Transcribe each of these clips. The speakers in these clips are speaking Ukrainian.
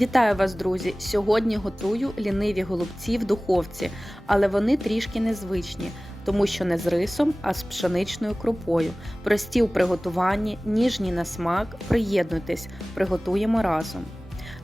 Вітаю вас, друзі! Сьогодні готую ліниві голубці в духовці, але вони трішки незвичні, тому що не з рисом, а з пшеничною крупою. Прості у приготуванні, ніжні на смак. Приєднуйтесь, приготуємо разом.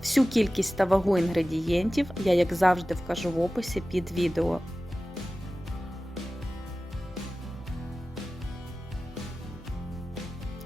Всю кількість та вагу інгредієнтів я, як завжди, вкажу в описі під відео.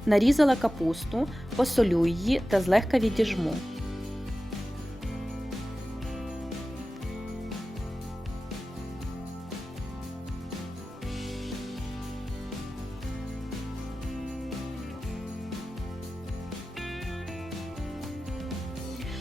Нарізала капусту, посолю її та злегка відіжму.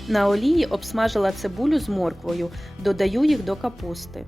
На олії обсмажила цибулю з морквою, додаю їх до капусти.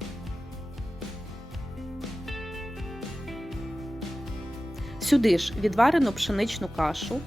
Сюди ж відварену пшеничну кашу,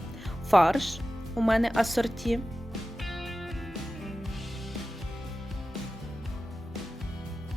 фарш у мене асорті,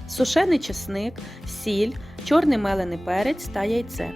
сушений чесник, сіль, чорний мелений перець та яйце.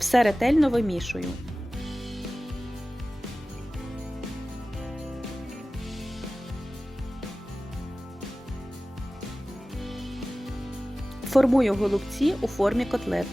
Все ретельно вимішую. Формую голубці у формі котлет.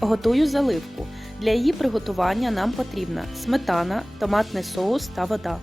Готую заливку. Для її приготування нам потрібна сметана, томатний соус та вода.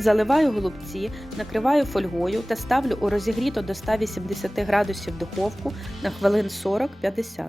Заливаю голубці, накриваю фольгою та ставлю у розігріту до 180 градусів духовку на хвилин 40-50.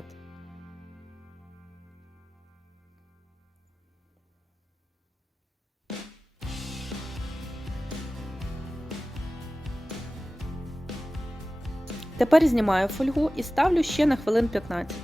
Тепер знімаю фольгу і ставлю ще на хвилин 15.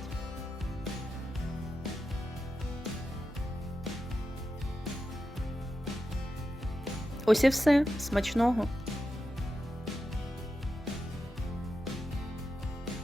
Ось і все. Смачного!